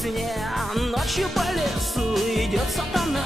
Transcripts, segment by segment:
сне ночью по лесу идет сатана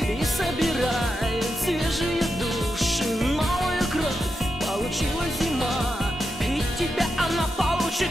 И собирает свежие души. Новую кровь получила зима И тебя она получит,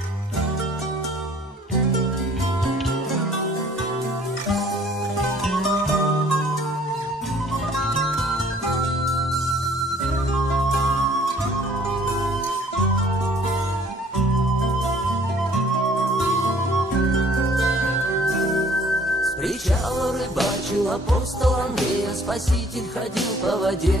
апостол Андрея, Спаситель ходил по воде.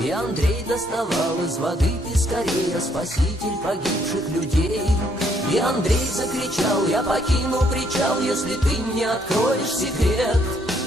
И Андрей доставал из воды пескарея, Спаситель погибших людей. И Андрей закричал, я покину причал, Если ты мне откроешь секрет.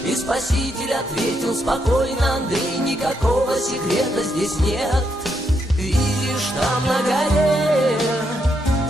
И Спаситель ответил спокойно, Андрей, Никакого секрета здесь нет. Видишь, там на горе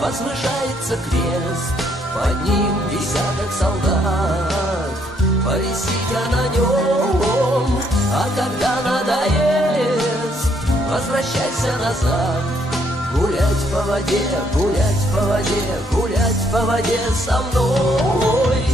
возвышается крест, Под ним десяток солдат, Повисите на нем, а когда надоест, Возвращайся назад. Гулять по воде, гулять по воде, гулять по воде со мной.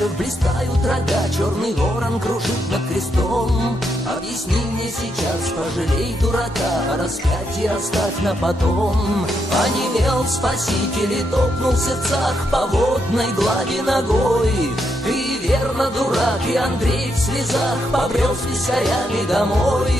Касках блистают рога, Черный ворон кружит над крестом. Объясни мне сейчас, пожалей дурака, Распятие оставь на потом. Онемел спаситель и топнул в сердцах По водной глади ногой. И верно, дурак, и Андрей в слезах Побрел с писарями домой.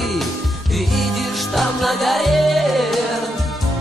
Видишь, там на горе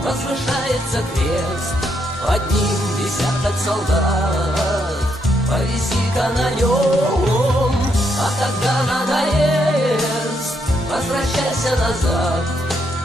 возвышается крест, Под ним десяток солдат, повиси-ка на нем, а когда надоест, возвращайся назад.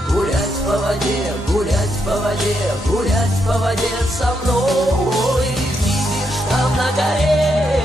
Гулять по воде, гулять по воде, гулять по воде со мной. Видишь, там на горе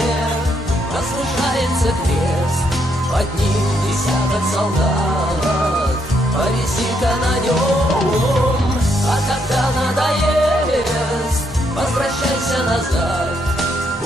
возвышается крест, под ним десяток солдат. Повиси-ка на нем, а когда надоест, возвращайся назад.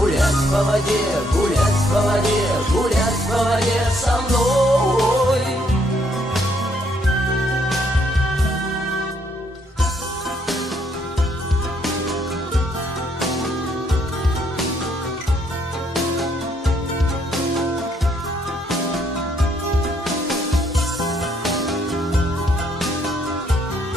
Гулять по воде, гулять по воде, гулять по воде со мной.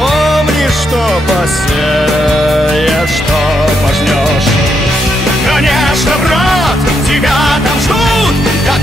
Помни, что посеешь, что пожнешь. Конечно, брат, тебя там ждут Как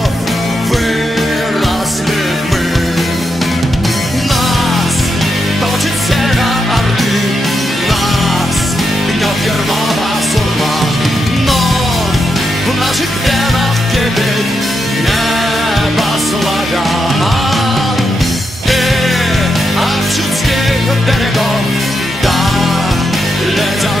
let our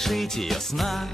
лишить ее сна.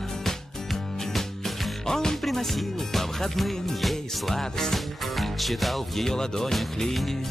Он приносил по выходным ей сладости, читал в ее ладонях линии.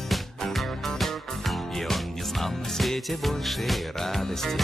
И он не знал на свете большей радости,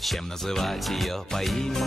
чем называть ее по имени.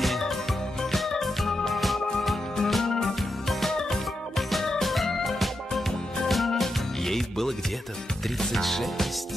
Ей было где-то 36,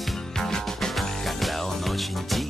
когда он очень тихо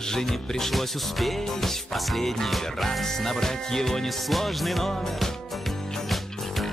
жене пришлось успеть в последний раз Набрать его несложный номер.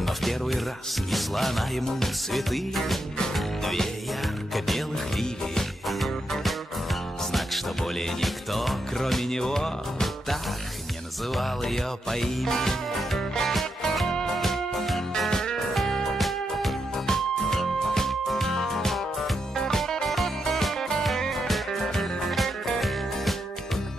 Но в первый раз несла она ему цветы Две ярко-белых лилии. Знак, что более никто, кроме него Так не называл ее по имени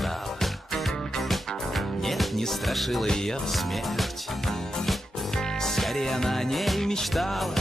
стало. Нет, не страшила ее смерть. Скорее она о ней мечтала.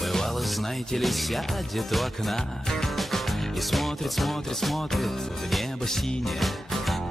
Бывало, знаете ли, сядет у окна И смотрит, смотрит, смотрит в небо синее.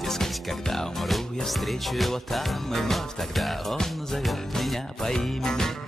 Дескать, когда умру, я встречу его там И вновь. Тогда он назовет меня по имени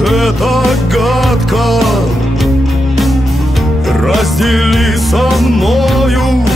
душе так гадко. Раздели со мною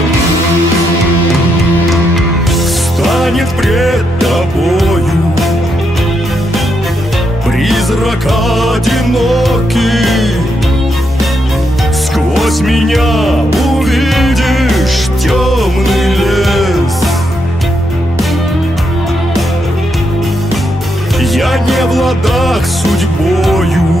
ладах судьбою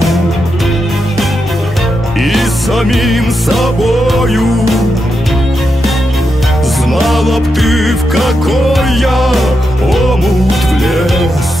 И самим собою. Знала б ты, в какой я омут влез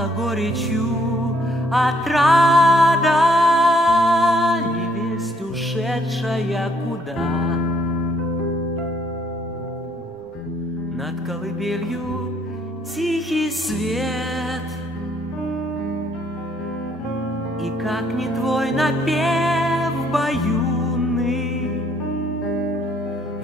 Стало горечью отрада, Невесть ушедшая куда. Над колыбелью тихий свет И как не твой напев баюный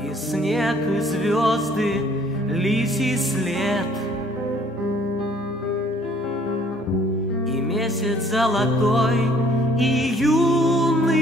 И снег, и звезды, лисий след месяц золотой, и юный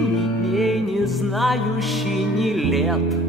Ни дней не знающий, ни лет —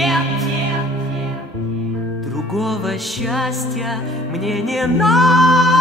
нет Другого счастья мне не надо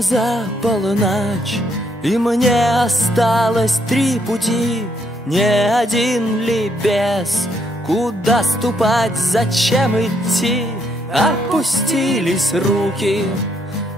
Время за полночь, и мне осталось три пути, не один ли без, куда ступать, зачем идти? Опустились руки,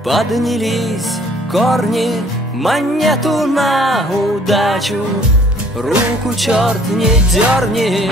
поднялись корни, монету на удачу, руку черт не дерни.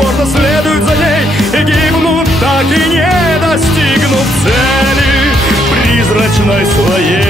упорно следуют за ней. И гибнут, так и не достигнув цели Призрачной своей.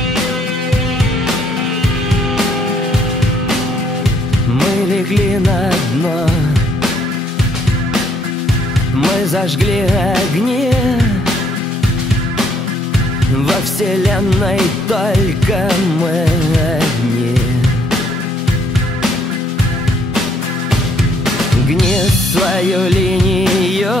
свою линию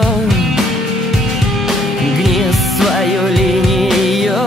Гни свою линию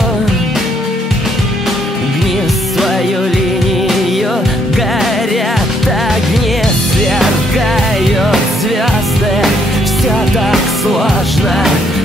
Гни свою линию. Горят огни, сверкают звезды. Все так сложно,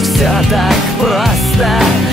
все так просто.